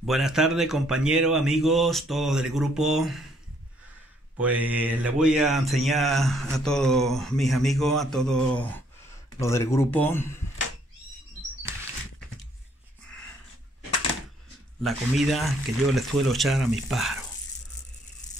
Buenas tardes, compañeros, amigos, todos del grupo. Pues les voy a enseñar a todos mis amigos, a todos los del grupo, la comida que yo les suelo echar a mis pájaros.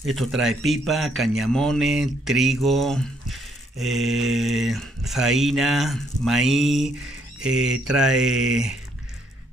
Esto trae pipa, cañamones, trigo, eh, maíz, eh, trae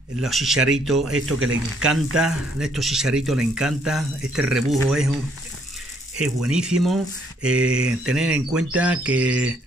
los chicharitos, esto que le encanta, estos chicharitos le encanta, este rebujo es, es buenísimo. Eh, tener en cuenta que,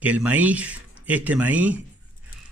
que, el maíz, este maíz,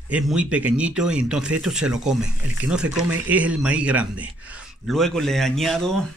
es muy pequeñito y entonces esto se lo come. El que no se come es el maíz grande. Luego le añado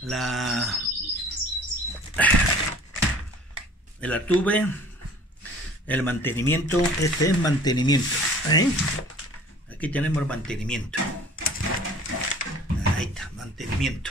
la el artube, el mantenimiento, este es mantenimiento. ¿eh? Aquí tenemos mantenimiento. Ahí está, mantenimiento.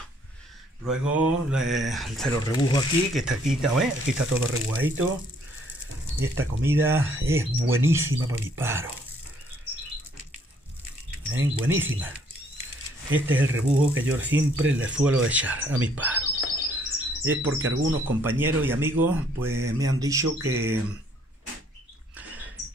Luego se lo rebujo aquí, que está aquí, ¿eh? aquí está todo rebujadito. Y esta comida es buenísima para mi paro. ¿Eh? Buenísima. Este es el rebujo que yo siempre le suelo echar a mis paros. Es porque algunos compañeros y amigos pues me han dicho que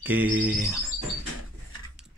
que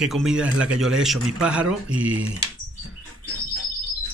qué comida es la que yo le he hecho a mis pájaros y,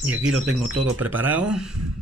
y aquí lo tengo todo preparado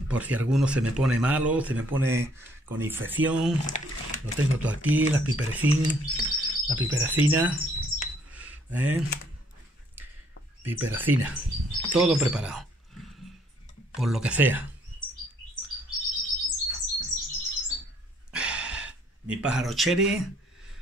por si alguno se me pone malo, se me pone con infección. Lo tengo todo aquí, las piperecin, la piperacina, ¿eh? piperacina, todo preparado, por lo que sea. Mi pájaro cherry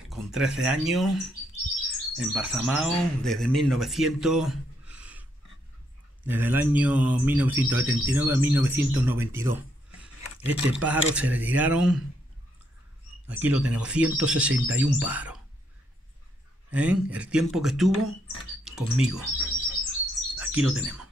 con 13 años embalsamado desde 1900, desde el año 1979 a 1992. Este pájaro se le tiraron, aquí lo tenemos, 161 pájaros. ¿eh? El tiempo que estuvo conmigo. Aquí lo tenemos.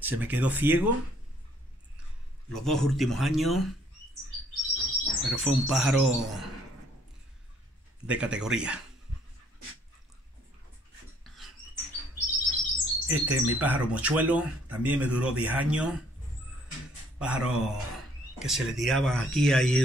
Se me quedó ciego los dos últimos años, pero fue un pájaro de categoría. Este es mi pájaro mochuelo, también me duró 10 años. Pájaro que se le tiraban aquí, ahí,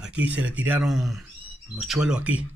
aquí se le tiraron mochuelos aquí.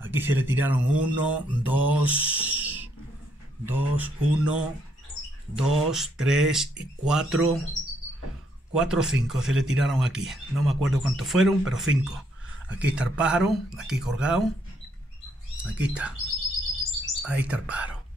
Aquí se le tiraron uno, dos, dos, uno, dos, tres y cuatro, cuatro o cinco se le tiraron aquí. No me acuerdo cuántos fueron, pero cinco. Aquí está el pájaro, aquí colgado. Aquí está. Ahí está el pájaro.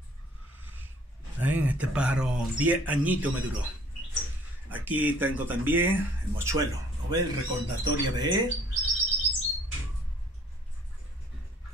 ¿Eh? Este pájaro 10 añitos me duró. Aquí tengo también el mochuelo. ¿Lo ves? El recordatorio de él.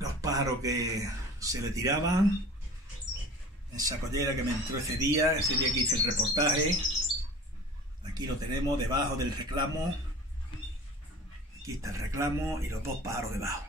Los pájaros que se le tiraban. Esa collera que me entró ese día, ese día que hice el reportaje. Aquí lo tenemos debajo del reclamo Aquí está el reclamo y los dos pájaros debajo.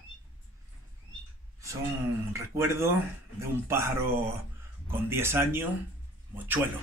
Son recuerdos de un pájaro con 10 años, mochuelo.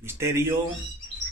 Misterio,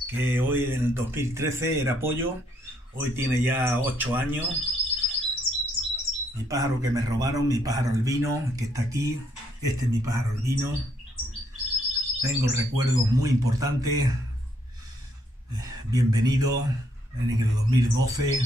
que hoy en el 2013 era pollo, hoy tiene ya 8 años. Mi pájaro que me robaron, mi pájaro albino, que está aquí. Este es mi pájaro albino. Tengo recuerdos muy importantes. Bienvenido en el 2012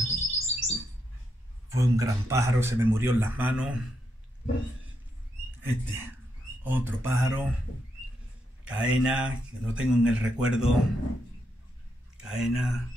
fue un gran pájaro, se me murió en las manos. Este, otro pájaro. Caena, que no tengo en el recuerdo. Caena.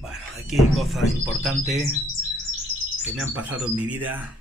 Bueno, aquí hay cosas importantes que me han pasado en mi vida.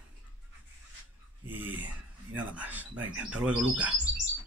Y, y nada más. Venga, hasta luego, Lucas.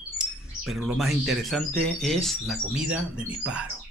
Pero lo más interesante es la comida de mis pájaros.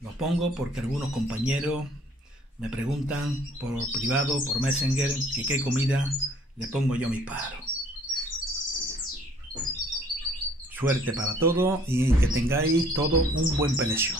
Lo pongo porque algunos compañeros me preguntan por privado, por Messenger, que qué comida le pongo yo a mis pájaros. Suerte para todos y que tengáis todo un buen pelecio.